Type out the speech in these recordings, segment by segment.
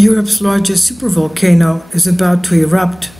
Europe's largest supervolcano is about to erupt.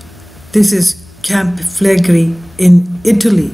This is Campi Flegrei in Italy.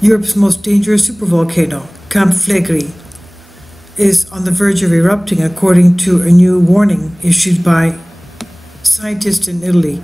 Europe's most dangerous supervolcano, Campi Flegrei, is on the verge of erupting according to a new warning issued by scientists in Italy.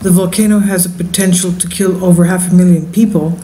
The volcano has a potential to kill over half a million people,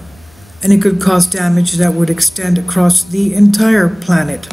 and it could cause damage that would extend across the entire planet.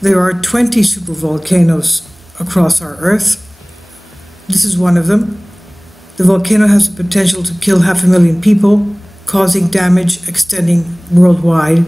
There are 20 supervolcanoes across our Earth. This is one of them. The volcano has the potential to kill half a million people, causing damage extending worldwide.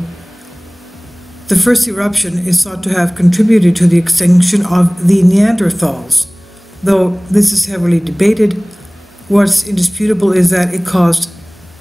The first eruption is thought to have contributed to the extinction of the Neanderthals. Though this is heavily debated, what's indisputable is that it caused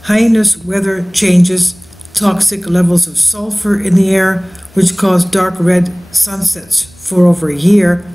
heinous weather changes, toxic levels of sulfur in the air, which caused dark red sunsets for over a year,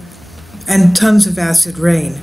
and tons of acid rain.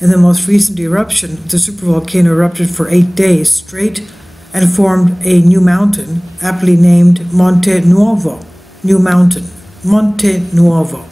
In the most recent eruption, the supervolcano erupted for eight days straight and formed a new mountain, aptly named Monte Nuovo, New Mountain, Monte Nuovo.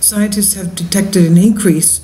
Scientists have detected an increase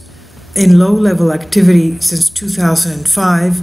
in low level activity since 2005,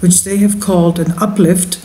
which they have called an uplift.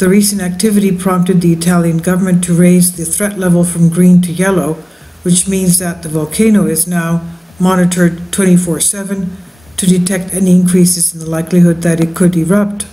The recent activity prompted the Italian government to raise the threat level from green to yellow, which means that the volcano is now monitored 24 7 to detect any increases in the likelihood that it could erupt.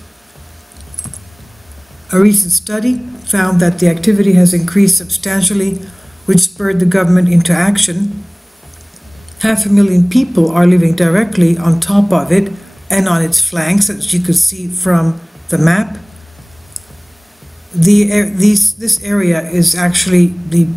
A recent study found that the activity has increased substantially, which spurred the government into action half a million people are living directly on top of it and on its flanks, as you can see from the map. The, these, this area is actually the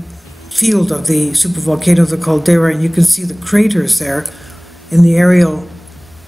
field of the supervolcano, the caldera, and you can see the craters there in the aerial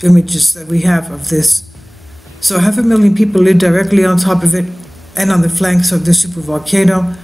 images that we have of this. So half a million people live directly on top of it and on the flanks of the supervolcano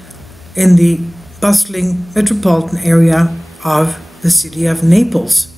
in the bustling metropolitan area of the city of Naples.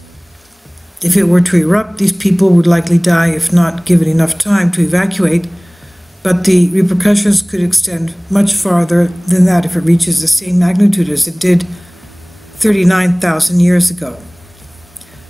If it were to erupt, these people would likely die if not given enough time to evacuate, but the repercussions could extend much farther than that if it reaches the same magnitude as it did 39,000 years ago.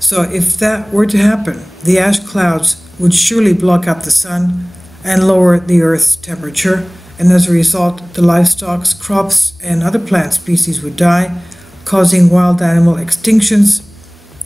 So if that were to happen, the ash clouds would surely block out the sun and lower the Earth's temperature, and as a result, the livestock, crops, and other plant species would die, causing wild animal extinctions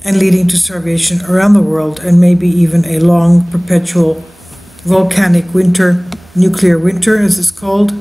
and leading to starvation around the world and maybe even a long, perpetual volcanic winter, nuclear winter as it's called.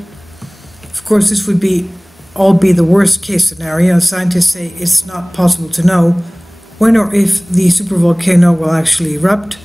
Of course, this would be all be the worst case scenario. Scientists say it's not possible to know when or if the supervolcano will actually erupt.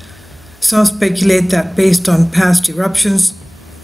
Some speculate that based on past eruptions,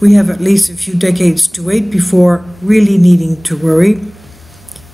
we have at least a few decades to wait before really needing to worry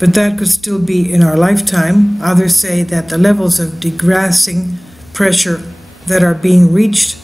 but that could still be in our lifetime. Others say that the levels of degassing pressure that are being reached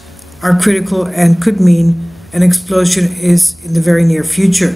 are critical and could mean an explosion is in the very near future.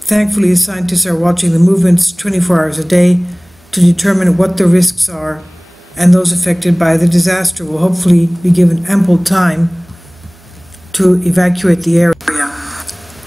Thankfully, scientists are watching the movements 24 hours a day to determine what the risks are, and those affected by the disaster will hopefully be given ample time to evacuate the area.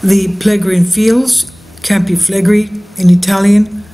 The Phlegraean Fields Campi Flegrei in Italian.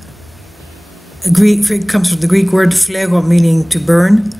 Greek, it comes from the Greek word flego, meaning to burn.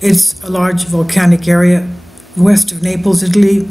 It's a large volcanic area west of Naples, Italy,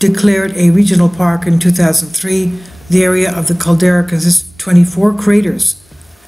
declared a regional park in 2003. The area of the caldera consists of 24 craters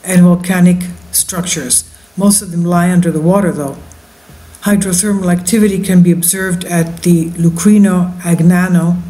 and volcanic structures. Most of them lie under the water, though. Hydrothermal activity can be observed at the Lucrino Agnano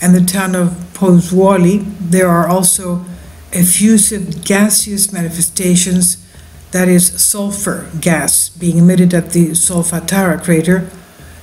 and the town of Pozzuoli. There are also effusive gaseous manifestations, that is, sulfur gas being emitted at the Solfatara crater,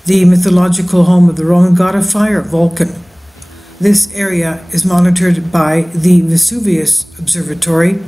the mythological home of the Roman god of fire, Vulcan. This area is monitored by the Vesuvius Observatory.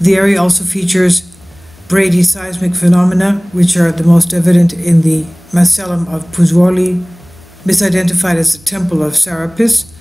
The area also features bradyseismic phenomena, which are the most evident in the Macellum of Pozzuoli, misidentified as the Temple of Serapis,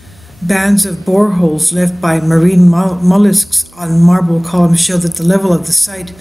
Bands of boreholes left by marine mollusks on marble columns show that the level of the site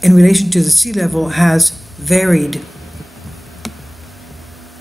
in relation to the sea level has varied.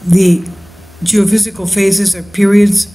The geophysical phases are periods.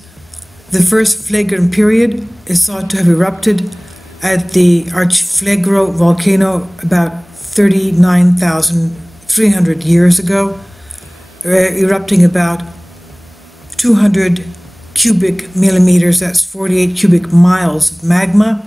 The first Phlegraean period is thought to have erupted At the Archiflegreo volcano, about 39,300 years ago, uh, erupting about 200 cubic millimeters, that's 48 cubic miles of magma,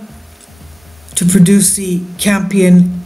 to produce the Campanian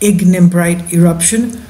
ignimbrite eruption.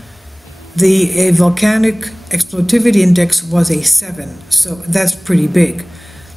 The volcanic explosivity index was a 7, so that's pretty big.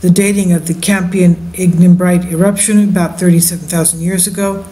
The dating of the Campanian ignimbrite eruption, about 37,000 years ago,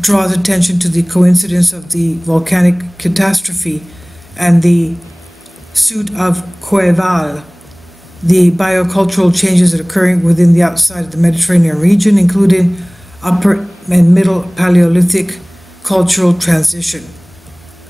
draws attention to the coincidence of the volcanic catastrophe and the suit of Coeval, the biocultural changes that are occurring within the outside of the Mediterranean region, including upper and middle Paleolithic cultural transition,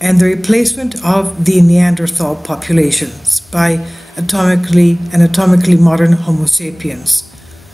and the replacement of the Neanderthal populations by atomically anatomically modern Homo sapiens.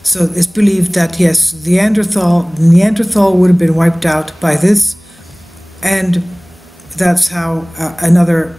So it's believed that yes, the Neanderthal Neanderthal would have been wiped out by this, and that's how uh, another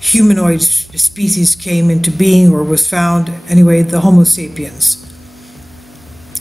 humanoid species came into being or was found. Anyway, the Homo sapiens.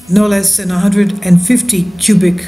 No less than 150 cubic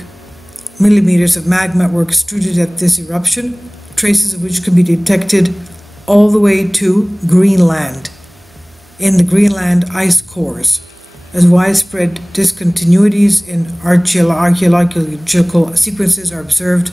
millimeters of magma were extruded at this eruption, traces of which could be detected all the way to Greenland in the Greenland ice cores, as widespread discontinuities in archaeological sequences are observed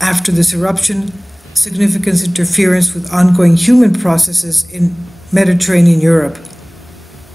after this eruption, significant interference with ongoing human processes in Mediterranean Europe.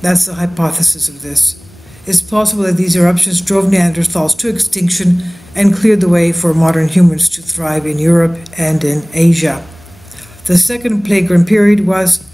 That's the hypothesis of this. It's possible that these eruptions drove Neanderthals to extinction and cleared the way for modern humans to thrive in Europe and in Asia. The second Pleiadian period was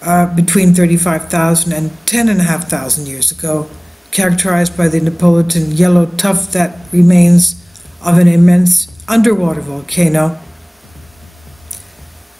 uh, between 35,000 and 10,500 years ago, characterized by the Neapolitan yellow tuff that remains of an immense underwater volcano.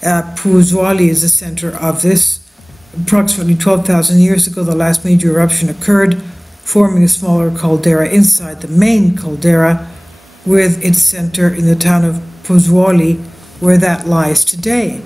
Uh, is the center of this. Approximately 12,000 years ago, the last major eruption occurred, forming a smaller caldera inside the main caldera, with its center in the town of Pozzuoli, where that lies today.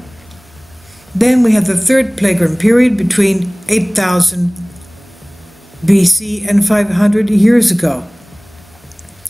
Then we have the third Pleiadian period between 8000 BC and 500 years ago.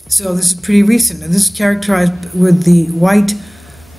So this is pretty recent, and this is characterized with the white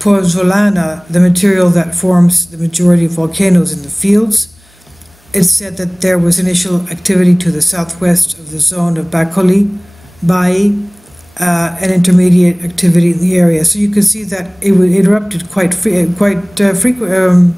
pozzolana, the material that forms the majority of volcanoes in the fields. It's said that there was initial activity to the southwest of the zone of Bacoli, Bai, uh, and intermediate activity in the area. So you can see that it erupted quite free, quite uh, frequent, um,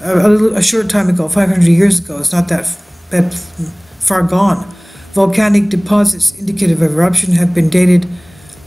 a, little, a short time ago, 500 years ago. It's not that, that far gone. Volcanic deposits indicative of eruption have been dated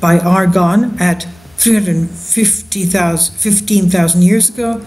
by argon at 350,000, 15,000 years ago,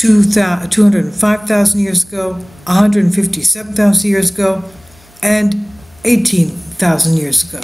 205,000 years ago, 157,000 years ago, and 18,000 years ago.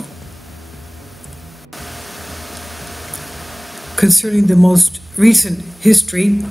Concerning the most recent history,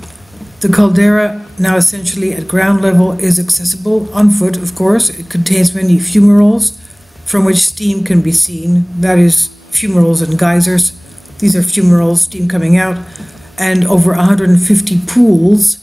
the caldera, now essentially at ground level, is accessible on foot, of course. It contains many fumaroles from which steam can be seen. That is, fumaroles and geysers. These are fumaroles, steam coming out, and over 150 pools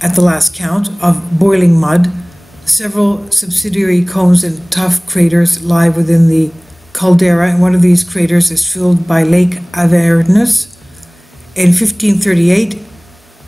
at the last count of boiling mud. Several subsidiary cones and tuff craters lie within the caldera, and one of these craters is filled by Lake Avernus. In 1538,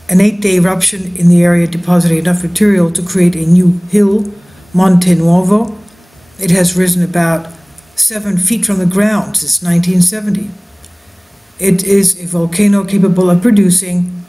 an eight-day eruption in the area deposited enough material to create a new hill, Monte Nuovo. It has risen about seven feet from the ground since 1970. It is a volcano capable of producing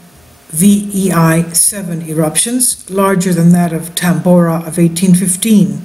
VEI 7 eruptions, larger than that of Tambora of 1815.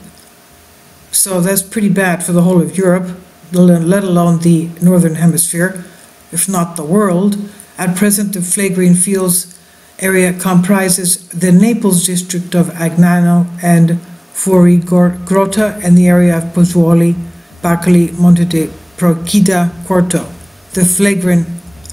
So that's pretty bad for the whole of Europe, let alone the Northern Hemisphere, if not the world. At present, the Phlegraean Fields area comprises the Naples district of Agnano and Fuorigrotta and the area of Pozzuoli, Bacoli, Monte di Procida, Quarto, the Phlegraean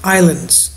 Islands.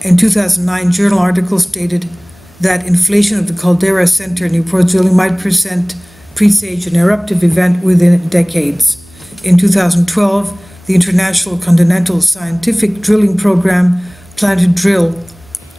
In 2009, journal article stated that inflation of the caldera center in near Pozzuoli might present presage an eruptive event within decades. In 2012, the International Continental Scientific Drilling Program planned to drill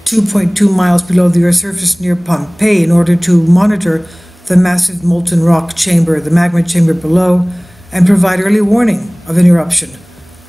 2.2 miles below the Earth's surface near Pompeii in order to monitor the massive molten rock chamber, the magma chamber below, and provide early warning of an eruption.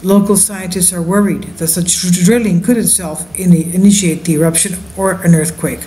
Local scientists are worried that such drilling could itself ini- initiate the eruption or an earthquake.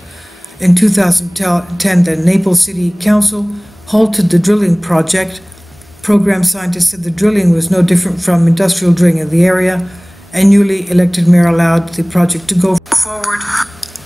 In 2010, the Naples City Council halted the drilling project. Program scientists said the drilling was no different from industrial drilling in the area, and newly elected mayor allowed the project to go forward.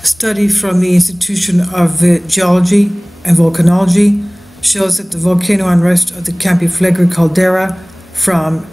Study from the Institution of Geology and Volcanology shows that the volcano unrest of the Campi Flegrei caldera from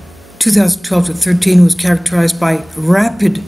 2012 to 13 was characterized by rapid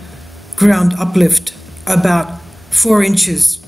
ground uplift, about four inches,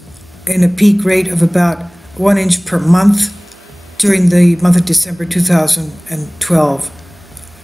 in a peak rate of about one inch per month during the month of December 2012.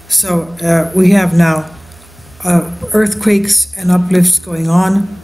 So uh, we have now uh, earthquakes and uplifts going on.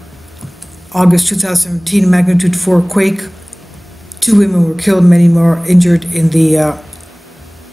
August 2017, magnitude 4 quake. Two women were killed, many more injured in the uh,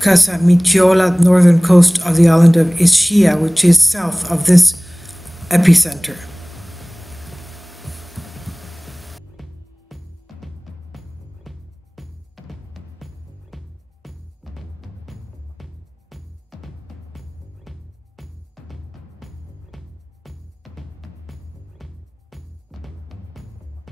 Casamicciola, northern coast of the island of Ischia, which is south of this epicenter.